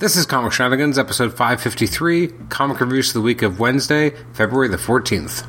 This is Comic Shenanigans, episode 553, comic reviews for the week of Wednesday, February the 14th.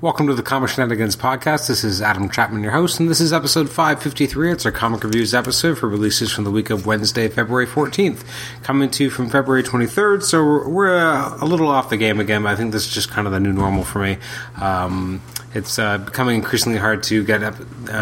Welcome to the Comic Shenanigans podcast. This is Adam Chapman, your host, and this is episode 553. It's our comic reviews episode for releases from the week of Wednesday, February 14th. Coming to you from February 23rd, so we're, we're uh, a little off the game again, but I think this is just kind of the new normal for me. Um, it's uh, becoming increasingly hard to get uh,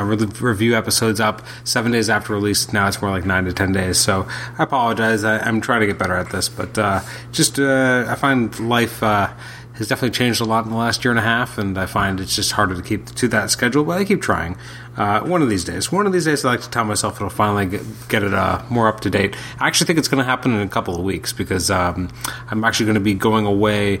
re- review episodes up seven days after release. Now it's more like nine to ten days. So I apologize. I, am trying to get better at this, but uh, just uh, I find life uh, has definitely changed a lot in the last year and a half, and I find it's just harder to keep to that schedule. But I keep trying. Uh, one of these days, one of these days, I like to tell myself it'll finally get, get it uh, more up to date. I actually think it's going to happen in a couple of weeks because um, I'm actually going to be going away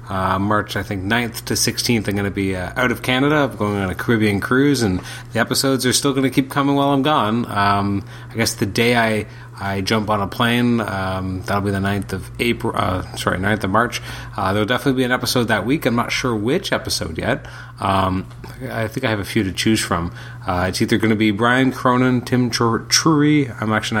uh, March, I think 9th to 16th. I'm going to be uh, out of Canada. I'm going on a Caribbean cruise, and the episodes are still going to keep coming while I'm gone. Um, I guess the day I I jump on a plane. Um, that'll be the 9th of April. Uh, sorry, 9th of March. Uh, there'll definitely be an episode that week. I'm not sure which episode yet. Um, I think I have a few to choose from. Uh, it's either going to be Brian Cronin, Tim Trury. I'm actually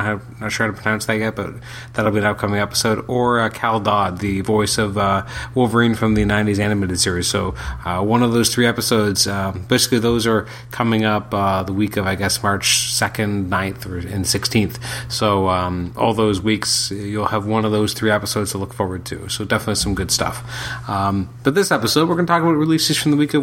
not, not sure how to pronounce that yet, but that'll be an upcoming episode. Or uh, Cal Dodd, the voice of uh, Wolverine from the 90s animated series. So uh, one of those three episodes. basically, those are coming up the week of, I guess, March 2nd, 9th, or, and 16th. So um, all those weeks, you'll have one of those three episodes to look forward to. So definitely some good stuff. Um, but this episode, we're going to talk about releases from the week of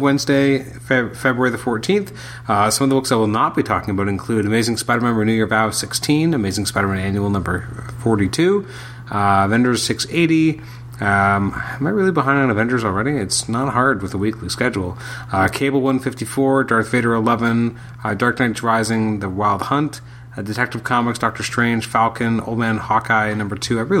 Wednesday, Fe- February the 14th. Uh, some of the books I will not be talking about include Amazing Spider-Man Renew Your Vow 16, Amazing Spider-Man Annual number 42, uh, Avengers 680. Um, am I really behind on Avengers already? It's not hard with a weekly schedule. Uh, Cable 154, Darth Vader 11, uh, Dark Knight Rising, The Wild Hunt, uh, Detective Comics, Doctor Strange, Falcon, Old Man Hawkeye, number two. I really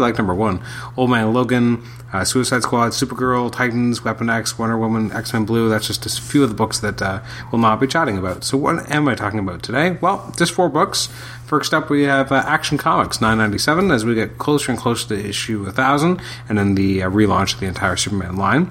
like number one. Old Man Logan, uh, Suicide Squad, Supergirl, Titans, Weapon X, Wonder Woman, X Men Blue. That's just a few of the books that uh, we'll not be chatting about. So, what am I talking about today? Well, just four books. First up, we have uh, Action Comics 997 as we get closer and closer to issue 1000, and then the uh, relaunch of the entire Superman line.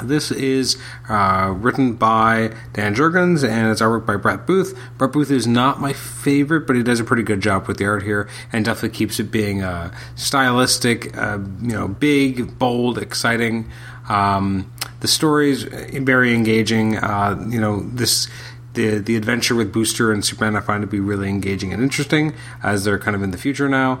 This is uh, written by Dan Jurgens and it's artwork by Brett Booth. Brett Booth is not my favorite, but he does a pretty good job with the art here and definitely keeps it being uh, stylistic, uh, you know, big, bold, exciting. Um, the story is very engaging. Uh, you know, this the the adventure with Booster and Superman I find to be really engaging and interesting as they're kind of in the future now.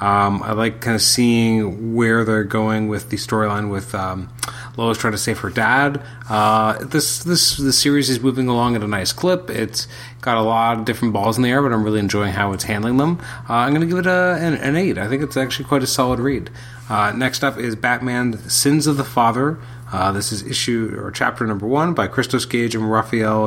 Um, I like kind of seeing where they're going with the storyline with um, Lois trying to save her dad. Uh, this this the series is moving along at a nice clip. It's got a lot of different balls in the air, but I'm really enjoying how it's handling them. Uh, I'm going to give it a, an, an, eight. I think it's actually quite a solid read. Uh, next up is Batman: Sins of the Father. Uh, this is issue or chapter number one by Christos Gage and Raffaele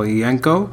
Ienco.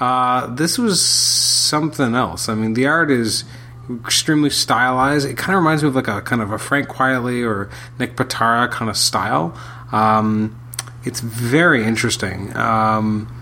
Uh, this was something else. I mean, the art is extremely stylized. It kind of reminds me of like a kind of a Frank Quitely or Nick Pitarra kind of style. Um, it's very interesting. Um,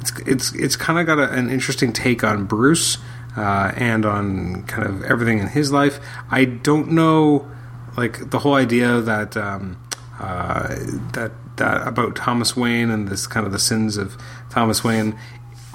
it's it's it's kind of got a, an interesting take on Bruce uh, and on kind of everything in his life. I don't know, like the whole idea that. Um, uh, that that about Thomas Wayne and this kind of the sins of Thomas Wayne.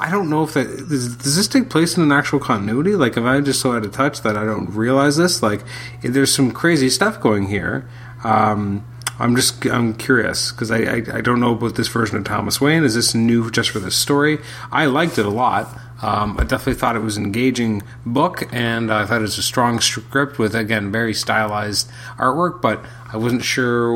I don't know if that does, does this take place in an actual continuity. Like, if I just so out of touch that I don't realize this, like, there's some crazy stuff going here. Um, I'm just I'm curious because I, I, I don't know about this version of Thomas Wayne. Is this new just for this story? I liked it a lot. Um, I definitely thought it was an engaging book, and I thought it was a strong script with again very stylized artwork. But I wasn't sure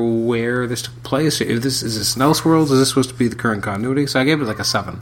where this took place. If this is this an Elseworlds, is this supposed to be the current continuity? So I gave it like a seven.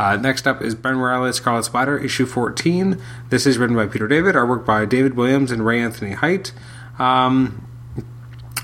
Uh, next up is Ben Reilly Scarlet Spider, issue 14. This is written by Peter David, artwork by David Williams and Ray Anthony Height. Um,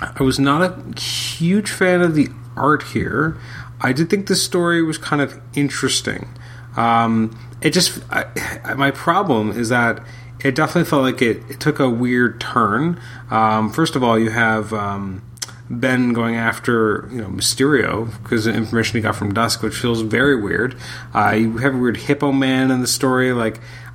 I was not a huge fan of the art here. I did think the story was kind of interesting. Um, it just I, my problem is that it definitely felt like it, it took a weird turn. Um, first of all, you have um, Ben going after you know Mysterio because of information he got from Dusk, which feels very weird. Uh, you have a weird Hippo Man in the story. Like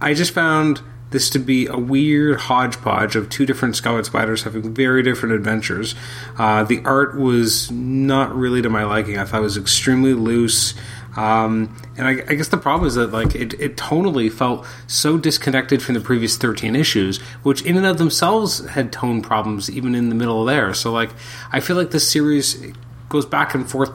I just found this to be a weird hodgepodge of two different Scarlet Spiders having very different adventures. Uh, the art was not really to my liking. I thought it was extremely loose. Um, and I, I, guess the problem is that like it, it tonally felt so disconnected from the previous 13 issues, which in and of themselves had tone problems even in the middle of there. So like I feel like this series goes back and forth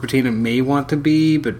between it may want to be, but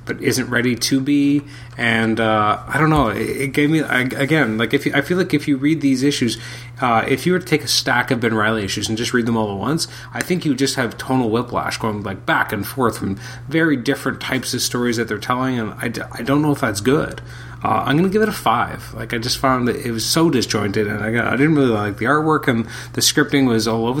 but isn't ready to be. And uh, I don't know. It, it gave me I, again like if you, I feel like if you read these issues, uh, if you were to take a stack of Ben Reilly issues and just read them all at once, I think you just have tonal whiplash going like back and forth from very different types of stories that they're telling, and I, I don't know if that's good. Uh, I'm going to give it a five. Like I just found that it was so disjointed, and I, got, I didn't really like the artwork, and the scripting was all over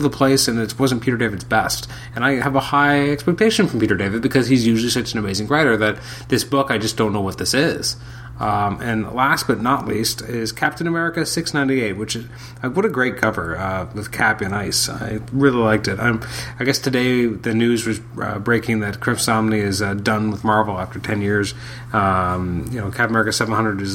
the place, and it wasn't Peter David's best. And I have a high expectation from Peter David because he's usually such an amazing writer that this book I just don't know what this is. Um, and last but not least is Captain America 698, which is uh, what a great cover uh, with Cap and Ice. I really liked it. I'm, i guess today the news was uh, breaking that Chris Samnee is uh, done with Marvel after 10 years. Um, you know, Captain America 700 is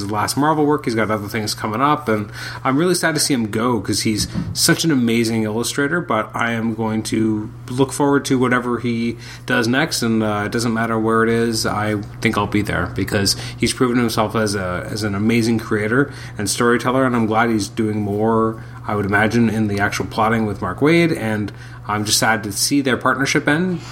his last Marvel work. He's got other things coming up, and I'm really sad to see him go because he's such an amazing illustrator. But I am going to look forward to whatever he does next, and uh, it doesn't matter where it is. I think I'll be there because he's proven himself as a as an amazing creator and storyteller, and I'm glad he's doing more. I would imagine in the actual plotting with Mark Waid, and I'm just sad to see their partnership end,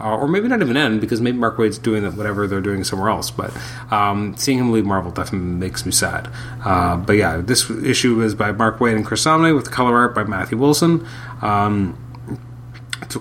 uh, or maybe not even end because maybe Mark Waid's doing whatever they're doing somewhere else. But um, seeing him leave Marvel definitely makes me sad. Uh, but yeah, this issue is by Mark Waid and Chris Samnee with the color art by Matthew Wilson. Um,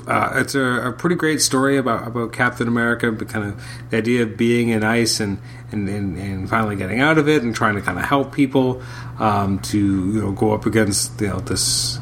uh, it's a, a, pretty great story about, about Captain America, but kind of the idea of being in ice and, and, and, and finally getting out of it and trying to kind of help people um, to you know go up against you know this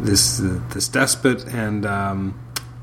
this uh, this despot and um,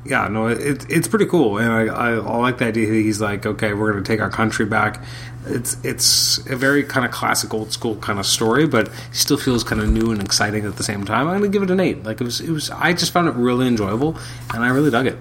yeah no it, it's pretty cool and I, I, I like the idea that he's like okay we're going to take our country back it's it's a very kind of classic old school kind of story, but still feels kind of new and exciting at the same time. I'm gonna give it an eight. Like it was, it was. I just found it really enjoyable, and I really dug it.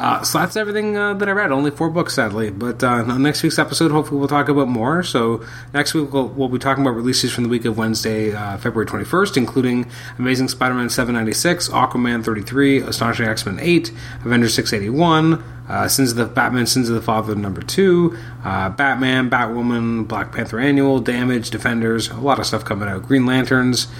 Uh, so that's everything uh, that I read. Only four books, sadly. But uh, next week's episode, hopefully, we'll talk about more. So next week, we'll, we'll be talking about releases from the week of Wednesday, uh, February 21st, including Amazing Spider Man 796, Aquaman 33, Astonishing X Men 8, Avengers 681. Uh, Sins of the Batman, Sins of the Father number two, uh, Batman, Batwoman, Black Panther Annual, Damage, Defenders, a lot of stuff coming out. Green Lanterns,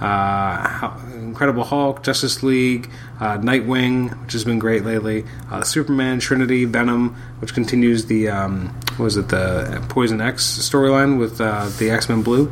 uh, Incredible Hulk, Justice League, uh, Nightwing, which has been great lately, uh, Superman, Trinity, Venom, which continues the um, was it the Poison X storyline with uh, the X Men Blue,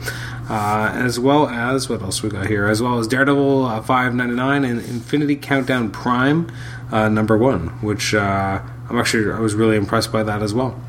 uh, as well as what else we got here, as well as Daredevil uh, five ninety nine and Infinity Countdown Prime number one, which I'm actually I was really impressed by that as well.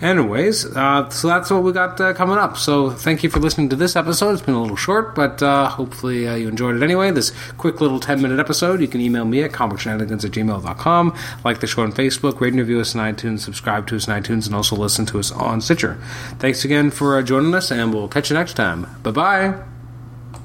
Anyways, uh, so that's what we got uh, coming up. So thank you for listening to this episode. It's been a little short, but uh, hopefully uh, you enjoyed it anyway. This quick little 10 minute episode. You can email me at comicshenanigans at gmail.com. Like the show on Facebook, rate and review us on iTunes, subscribe to us on iTunes, and also listen to us on Stitcher. Thanks again for uh, joining us, and we'll catch you next time. Bye bye.